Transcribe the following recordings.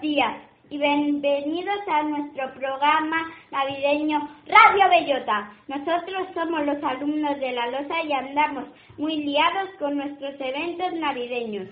Días y bienvenidos a nuestro programa navideño Radio Bellota. Nosotros somos los alumnos de la Losa y andamos muy liados con nuestros eventos navideños.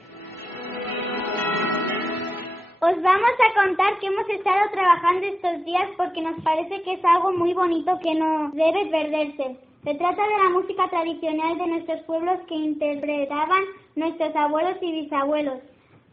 Os vamos a contar que hemos estado trabajando estos días porque nos parece que es algo muy bonito que no debe perderse. Se trata de la música tradicional de nuestros pueblos que interpretaban nuestros abuelos y bisabuelos.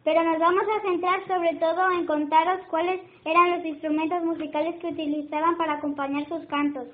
Pero nos vamos a centrar sobre todo en contaros cuáles eran los instrumentos musicales que utilizaban para acompañar sus cantos.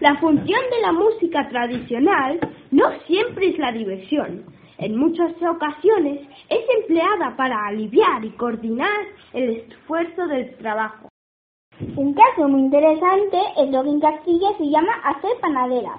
La función de la música tradicional no siempre es la diversión. En muchas ocasiones es empleada para aliviar y coordinar el esfuerzo del trabajo. Un caso muy interesante es lo que en Castilla se llama hacer panadera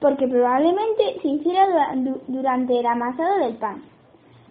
porque probablemente se hiciera durante el amasado del pan.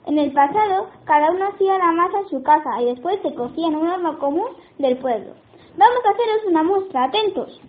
En el pasado, cada uno hacía la masa en su casa y después se cocía en un horno común del pueblo. Vamos a haceros una muestra, atentos.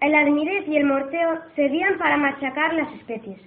El almirez y el morteo servían para machacar las especies.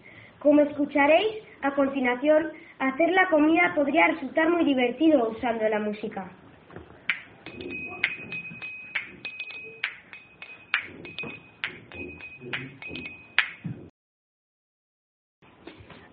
Como escucharéis a continuación, hacer la comida podría resultar muy divertido usando la música.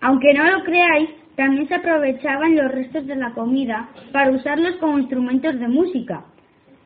Aunque no lo creáis, también se aprovechaban los restos de la comida para usarlos como instrumentos de música.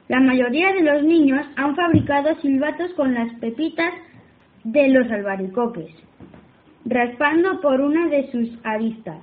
La mayoría de los niños han fabricado silbatos con las pepitas de los albaricoques raspando por una de sus aristas,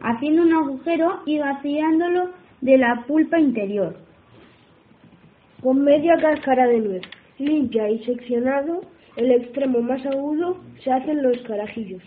haciendo un agujero y vaciándolo de la pulpa interior. Con media cáscara de nuez, limpia y seccionado, el extremo más agudo se hacen los carajillos.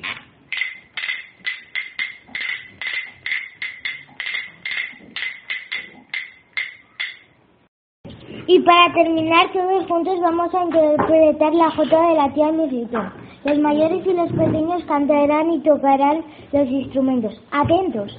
Y para terminar todos juntos vamos a interpretar la jota de la tía Mirrito. Los mayores y los pequeños cantarán y tocarán los instrumentos. Atentos.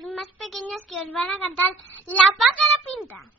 los más pequeños que os van a cantar La pájara pinta.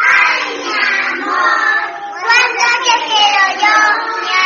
Ay, mi amor, cuánto te quiero yo, mi amor.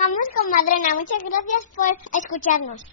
Os dejamos con Madrona. Muchas gracias por escucharnos.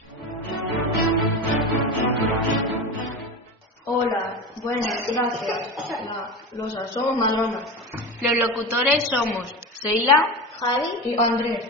Hola, buenas, gracias. La, los somos Madrona. Los locutores somos Seila Javi y Andrés.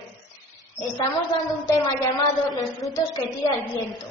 Estamos dando un tema llamado Los frutos que tira el viento.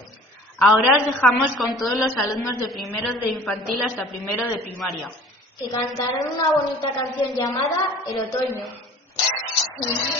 Ahora os dejamos con todos los alumnos de primero de infantil hasta primero de primaria. que cantarán una bonita canción llamada El otoño. Ahora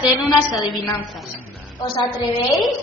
hacer unas adivinanzas. ¿Os atrevéis?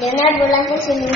Leonard volantes en un.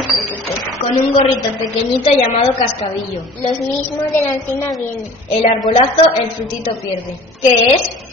Con un gorrito pequeñito llamado cascabillo. Los mismos de la encina vienen. El arbolazo el frutito pierde. ¿Qué es?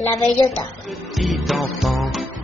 la bellota.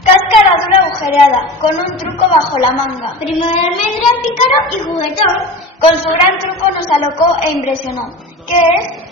Cáscara dura agujereada, con un truco bajo la manga. Primero almendra, pícaro y juguetón. Con su gran truco nos alocó e impresionó. ¿Qué es?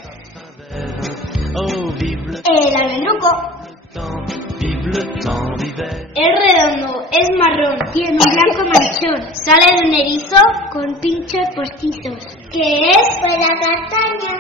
El d'hiver, Es redondo, es marrón, tiene un blanco manchón. Sale de un erizo con pinchos postizos. ¿Qué es? Pues la castaña.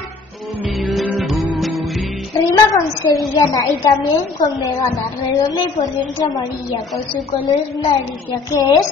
Rima con sevillana y también con vegana, redonda y por dentro amarilla, con su color es una delicia. ¿Qué es?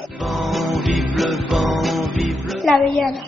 La avellana.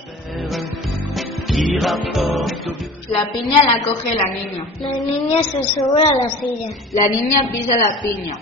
La piña la coge la niña. La niña se sube a la silla La niña pisa la piña.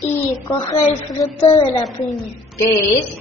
y coge el fruto de la piña. ¿Qué es?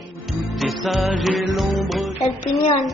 El piñón.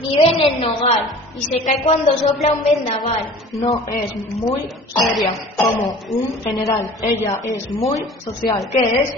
Vive en el nogal y se cae cuando sopla un vendaval. No es muy seria como un general. Ella es muy social. ¿Qué es?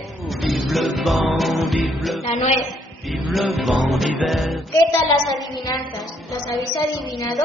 La nuez. ¿Qué tal las adivinanzas? ¿Las habéis adivinado?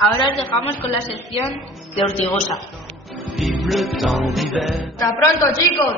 Ahora os dejamos con la sección de Ortigosa. vive le temps d'hiver, ¡Hasta pronto, chicos!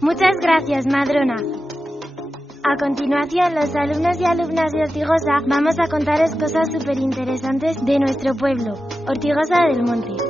Muchas gracias, Madrona. A continuación, los alumnos y alumnas de Ortigosa vamos a contarles cosas súper interesantes de nuestro pueblo, Ortigosa del Monte.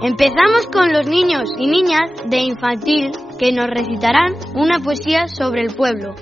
Empezamos con los niños y niñas de infantil que nos recitarán una poesía sobre el pueblo.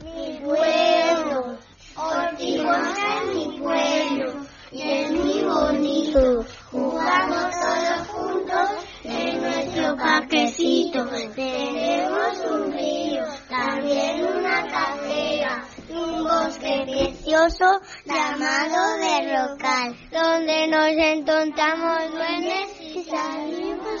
Mi pueblo, Ortigosa es mi pueblo, y es muy bonito. Jugamos todos juntos en nuestro parquecito. Tenemos un río, también una carrera, un bosque precioso llamado de Rocal, donde nos entontamos duendes salimos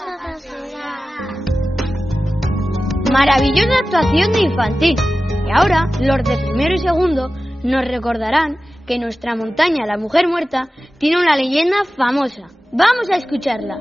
a pasear. Maravillosa actuación de infantil. Y ahora, los de primero y segundo nos recordarán que nuestra montaña, la mujer muerta, tiene una leyenda famosa. Vamos a escucharla.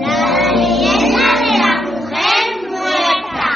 La leyenda de la mujer muerta.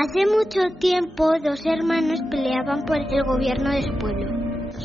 Hace mucho tiempo, dos hermanos peleaban por el gobierno del pueblo.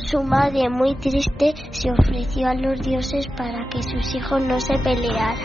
Su madre, muy triste, se ofreció a los dioses para que sus hijos no se pelearan.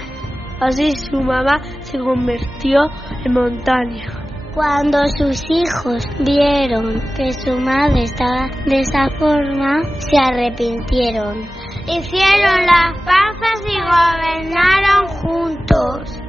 Así su mamá se convirtió en montaña. Cuando sus hijos vieron que su madre estaba de esa forma, se arrepintieron. hicieron las paces y gobernaron juntos.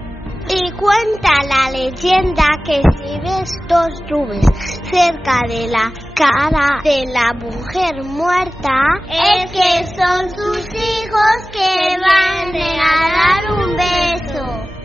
Y cuenta la leyenda que si ves dos nubes cerca de la cara de la mujer muerta, es que son sus hijos que van a dar un beso.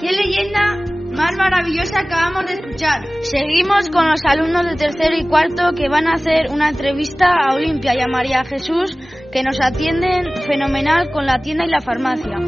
¿Qué leyenda más maravillosa acabamos de escuchar? Seguimos con los alumnos de tercero y cuarto que van a hacer una entrevista a Olimpia y a María Jesús que nos atienden fenomenal con la tienda y la farmacia.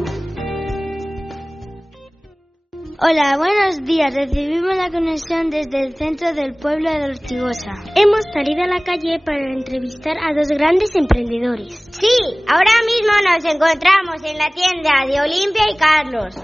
Hola, buenos días. Recibimos la conexión desde el centro del pueblo de Ortigosa. Hemos salido a la calle para entrevistar a dos grandes emprendedores. Sí, ahora mismo nos encontramos en la tienda de Olimpia y Carlos.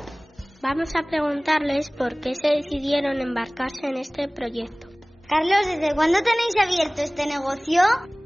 Vamos a preguntarles por qué se decidieron embarcarse en este proyecto. Carlos, ¿desde cuándo tenéis abierto este negocio?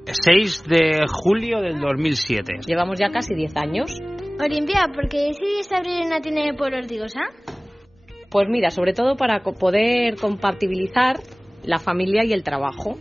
6 de julio del 2007. Llevamos ya casi 10 años. Olimpia, ¿por qué decidiste abrir una tienda de pueblo Ortigosa? Pues mira, sobre todo para poder compatibilizar la familia y el trabajo.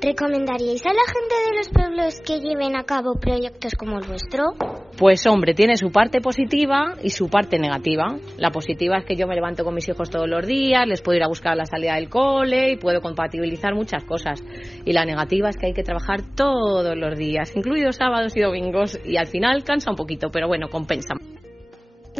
¿Recomendaríais a la gente de los pueblos que lleven a cabo proyectos como el vuestro? Pues hombre, tiene su parte positiva y su parte negativa. La positiva es que yo me levanto con mis hijos todos los días, les puedo ir a buscar a la salida del cole y puedo compatibilizar muchas cosas. Y la negativa es que hay que trabajar todos los días, incluidos sábados y domingos, y al final cansa un poquito, pero bueno, compensa.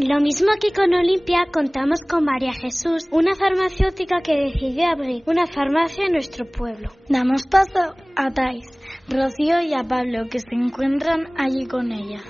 Lo mismo que con Olimpia, contamos con María Jesús, una farmacéutica que decidió abrir una farmacia en nuestro pueblo. Damos paso a Thais, Rocío y a Pablo, que se encuentran allí con ella.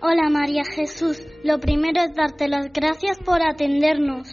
Hola María Jesús, lo primero es darte las gracias por atendernos.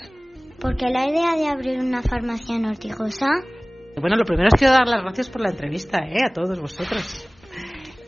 Porque la idea de abrir una farmacia en Ortigosa? Bueno, lo primero es quiero dar las gracias por la entrevista, ¿eh? A todos vosotros.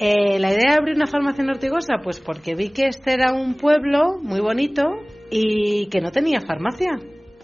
Eh, la idea de abrir una farmacia en Ortigosa, pues porque vi que este era un pueblo muy bonito y que no tenía farmacia.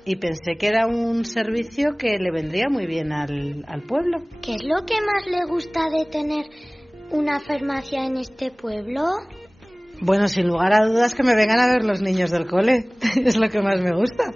Y pensé que era un servicio que le vendría muy bien al, al pueblo. ¿Qué es lo que más le gusta de tener una farmacia en este pueblo? Bueno, sin lugar a dudas que me vengan a ver los niños del cole. es lo que más me gusta.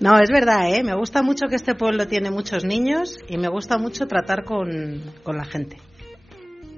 No, es verdad, ¿eh? Me gusta mucho que este pueblo tiene muchos niños y me gusta mucho tratar con, con la gente.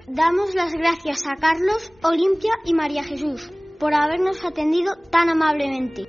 Damos las gracias a Carlos, Olimpia y María Jesús por habernos atendido tan amablemente.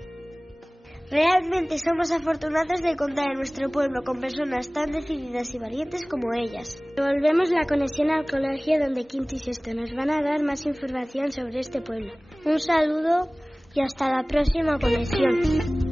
Realmente somos afortunados de contar en nuestro pueblo con personas tan decididas y valientes como ellas. Volvemos la conexión al colegio donde Quinto y Sexto nos van a dar más información sobre este pueblo. Un saludo y hasta la próxima conexión.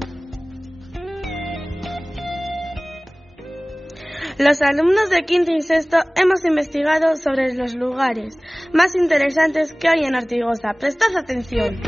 Los alumnos de quinto y sexto hemos investigado sobre los lugares más interesantes que hay en Artigosa. Prestad atención.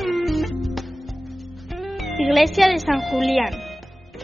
Iglesia de San Julián.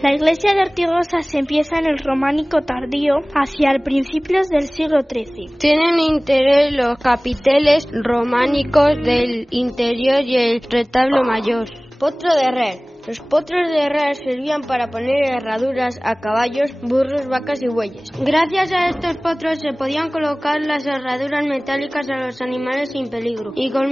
La iglesia de Artigosa se empieza en el románico tardío hacia el principios del siglo XIII. Tienen interés los capiteles románicos del interior y el retablo mayor. Potro de red. Los potros de red servían para poner herraduras a caballos, burros, vacas y bueyes. Gracias a estos potros se podían colocar las herraduras metálicas a los animales sin peligro y con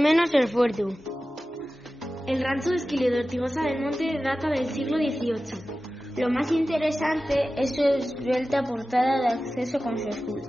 menos esfuerzo. El rancho de Esquilio de Ortigosa del Monte data del siglo XVIII. Lo más interesante es su esbelta portada de acceso con su escudo.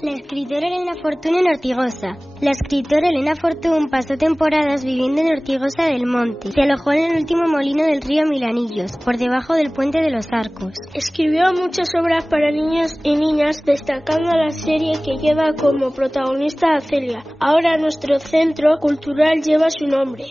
La escritora Elena Fortún en Ortigosa. La escritora Elena Fortún pasó temporadas viviendo en Ortigosa del Monte. Se alojó en el último molino del río Milanillos, por debajo del puente de los Arcos. Escribió muchas obras para niños y niñas, destacando la serie que lleva como protagonista a Celia. Ahora nuestro centro cultural lleva su nombre.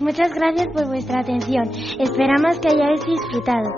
Muchas gracias por vuestra atención. Esperamos que hayáis disfrutado.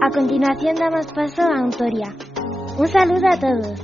A continuación damos paso a Antoria. Un saludo a todos.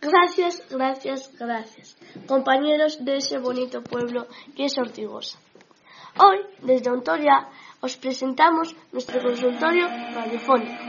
Gracias, gracias, gracias, compañeros de ese bonito pueblo que es Ortigosa. Hoy, desde Ontoria, os presentamos nuestro consultorio radiofónico.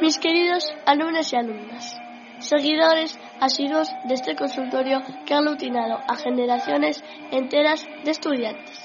Mis queridos alumnos y alumnas, seguidores asiduos de este consultorio que ha aglutinado a generaciones enteras de estudiantes.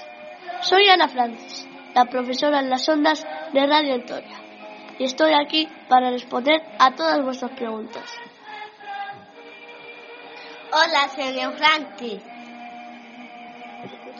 Soy Ana Francis, la profesora en las ondas de Radio Ontoria, y estoy aquí para responder a todas vuestras preguntas. Hola, señor Francis.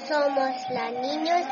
Somos los niños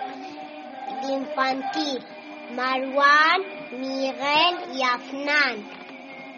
de infantil, Marwan, Miguel y Afnan.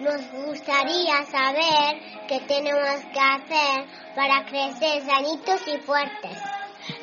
nos gustaría saber qué tenemos que hacer para crecer sanitos y fuertes.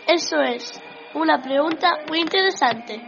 Eso es, una pregunta muy interesante.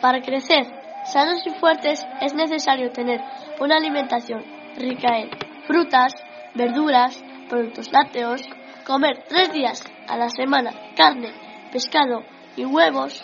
Para crecer sanos y fuertes es necesario tener una alimentación rica en frutas, verduras, productos lácteos, comer tres días a la semana carne, pescado y huevos,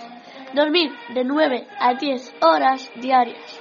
dormir de 9 a 10 horas diarias.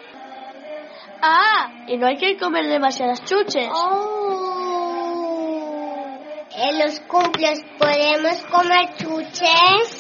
Ah, y no hay que comer demasiadas chuches. Oh. ¿En los cumples podemos comer chuches?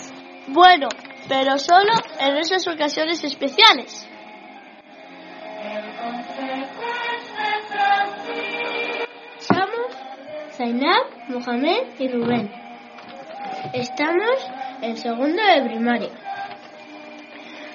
Bueno, pero solo en esas ocasiones especiales. Somos Zainab, Mohamed y Rubén. Estamos en segundo de primaria.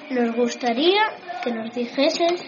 Nos gustaría que nos dijeses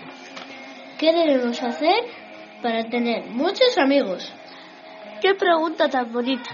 qué debemos hacer para tener muchos amigos. ¡Qué pregunta tan bonita!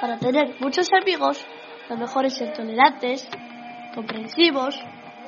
Para tener muchos amigos, lo mejor es ser tolerantes, comprensivos,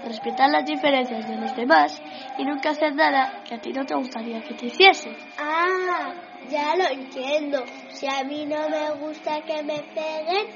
respetar las diferencias de los demás y nunca hacer nada que a ti no te gustaría que te hiciesen. Ah, ya lo entiendo. Si a mí no me gusta que me peguen,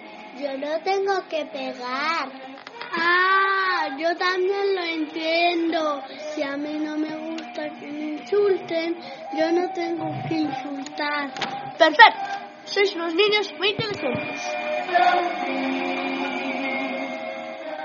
yo no tengo que pegar. Ah, yo también lo entiendo. Si a mí no me gusta que me insulten, yo no tengo que insultar. Perfecto. Sois unos niños muy inteligentes.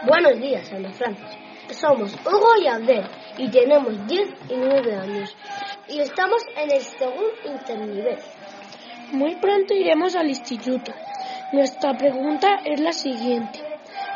Buenos días, Ana Francis. Somos Hugo y Abdel y tenemos 10 y 9 años y estamos en el segundo internivel. Muy pronto iremos al instituto. Nuestra pregunta es la siguiente.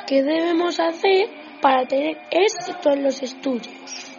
¿Qué debemos hacer para tener éxito en los estudios?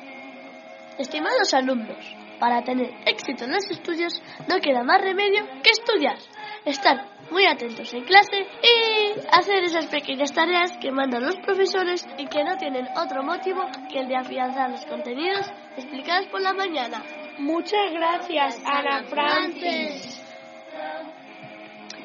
Estimados alumnos, para tener éxito en los estudios no queda más remedio que estudiar, estar muy atentos en clase y hacer esas pequeñas tareas que mandan los profesores y que no tienen otro motivo que el de afianzar los contenidos explicados por la mañana. Muchas gracias, Ana Francis.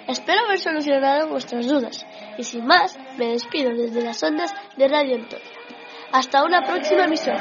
Espero haber solucionado vuestras dudas y sin más me despido desde las ondas de Radio Antonia. Hasta una próxima emisión.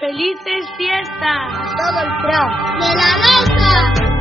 ¡Felices fiestas! Todo el pro. De la